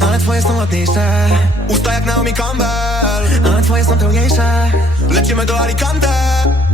ale twoje są ładniejsze. Usta jak Naomi Campbell, ale twoje są pełniejsze. Lecimy do Alicante.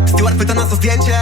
Steward pyta nas o zdjęcie.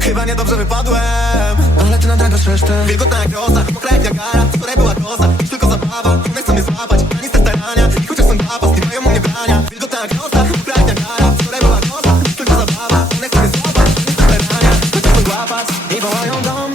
Chyba niedobrze wypadłem. Ale ty nadrabiasz resztę Wilgotna jak rosa, mokra jak Niagara Wczoraj była koza, dziś tylko zabawa. One chcą mnie złapać, a nic starania. I chociaż są dwa, nie mają mnie brania. Wilgotna jak rosa, mokra jak Niagara Wczoraj była koza, dziś tylko zabawa. One chcą mnie złapać, a nic starania. Chociaż są łapać I wołają do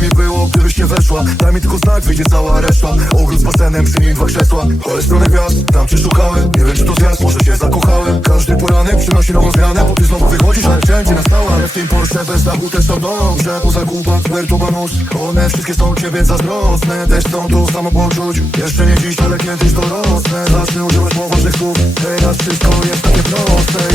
by mi było, gdybyś nie weszła. Daj mi tylko znak, wyjdzie cała reszta. Ogród z basenem, przy nim dwa krzesła. Ale stronę gwiazd, tam cię szukałem. Nie wiem czy to zjazd, może się zakochałem. Każdy poranek przynosi nową zmianę Bo ty znowu wychodzisz, ale cię na stałe. Ale w tym Porsche bez dachu też są dom Że po zakupach, Bertobanus One wszystkie są ciebie zazdrosne Też chcą to samo poczuć. Jeszcze nie dziś, ale kiedyś dorosnę Zacznę używać poważnych słów. Teraz wszystko jest takie proste.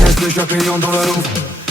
Jesteś jak milion dolarów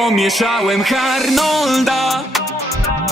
Pomieszałem Harnolda.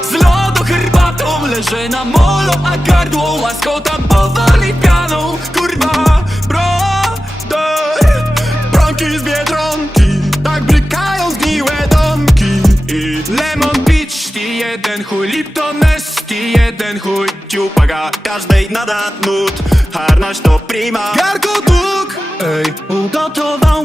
Z lodu herbatą leżę na molo A gardło łaskotam powoli pianą Kurwa, brother Bronki z Biedronki Tak brykają zgniłe domki. I Lemon Beach Ty jeden chuj Lipton Ty jeden chuj Ciupaga każdej nada nut. Harnaś to prima. Gargo Duk Ej, ugotował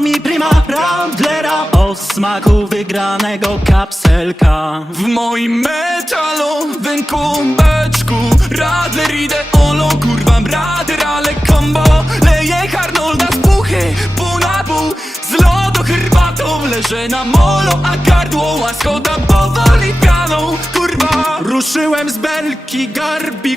mi prima Radlera O smaku wygranego kapselka. W moim metalowym kumbeczku Radler idę olo, kurwa radler, ale combo Leję Harnolda z puchy, pół na pół Z lodu herbatą. Leżę na molo A gardło łaskotam powoli pianą, kurwa Ruszyłem z belki, garbi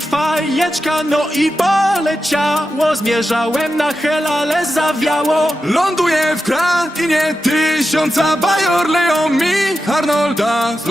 fajeczka No i poleciało Zmierzałem na hel, ale zawiało. Ląduję w krainie tysiąca bajor Leją mi Arnolda z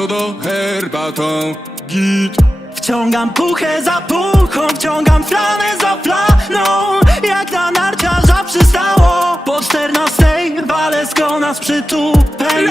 herbatą. Git. Wciągam puchę za puchą Wciągam flanę za flaną. Jak na narciarza przystało Po czternastej z nas przytupem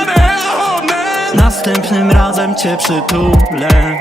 Następnym razem cię przytulę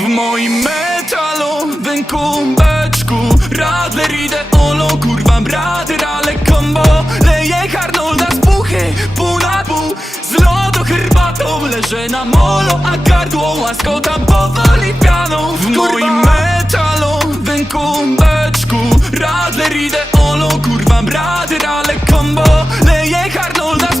W moim metalowym kumbeczku Radler idę olo, kurwa radler, ale combo Leję Arnolda z puchy, pół na pół Z lodu herbatą. Leżę na molo A gardło łaskotam powoli pianą. W moim metalowym kumbeczku Radler idę olo, kurwa radler, ale combo Leję Arnolda z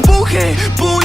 puchy, pół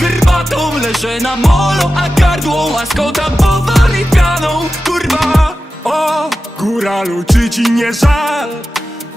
herbatą leżę na molo A gardło łaskotam powoli pianą Kurwa O, góralu, czy ci nie żal?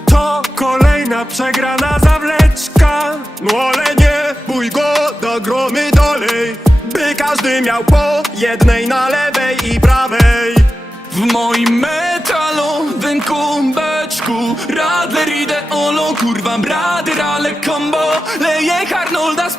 To kolejna przegrana zawleczka. No ale nie bój go, dogromy dalej By każdy miał po jednej na lewej i prawej. W moim metalowym kumbeczku Radler idę olo, kurwa radler, ale combo Leję Arnolda z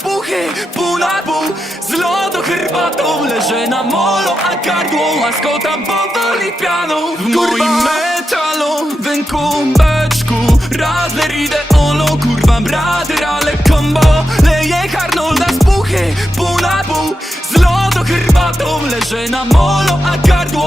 pół na pół Z lodu herbatą leżę na molo A gardło łaskotam powoli pianą. W moim metalowym kumbeczku Radler idę olo, kurwa radler, ale combo. Leję Arnolda z puchy, pół na pół Z lodu herbatą leżę na molo A gardło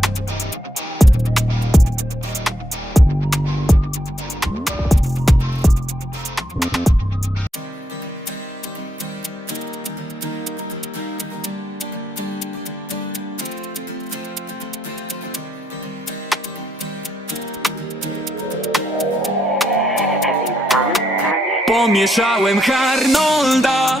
Pomieszałem Harnolda.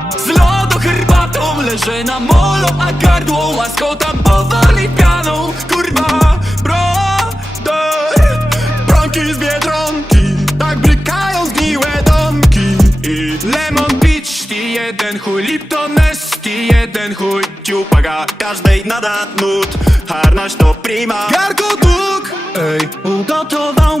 Z lodu herbatą leżę na molo A gardło łaskotam powoli pianą Kurwa, brother Bronki z Biedronki Tak brykają zgniłe domki. I Lemon Beach, ty jeden chuj Lipton ty jeden chuj Ciupaga każdej nada nut. Harnaś to prima. Gargo duk, ej Ugotował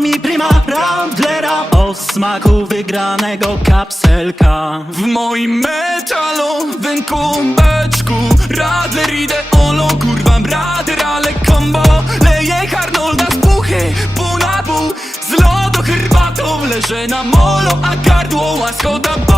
mi prima Radlera O smaku wygranego kapselka. W moim metalowym kumbeczku Radler idę olo, kurwa Radler, ale combo Leję Harnolda z puchy, pół na pół Z lodu herbatą. Leżę na molo A gardło pianą,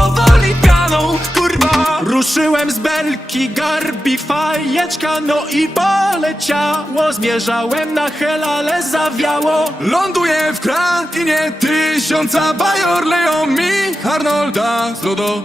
Ruszyłem z belki, garbi fajeczka No i poleciało Zmierzałem na hel, ale zawiało. Ląduję w krainie tysiąca bajor Leją mi Harnolda z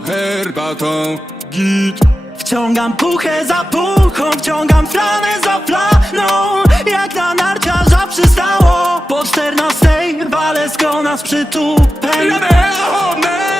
herbatą Git. Wciągam puchę za puchą Wciągam flanę za flaną. Jak na narciarza przystało Po czternastej walę nas przytupem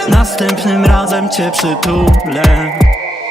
Następnym razem cię przytulę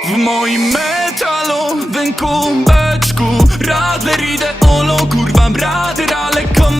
w moim metalowym kubeczku Radler idę olo, kurwa brady, ale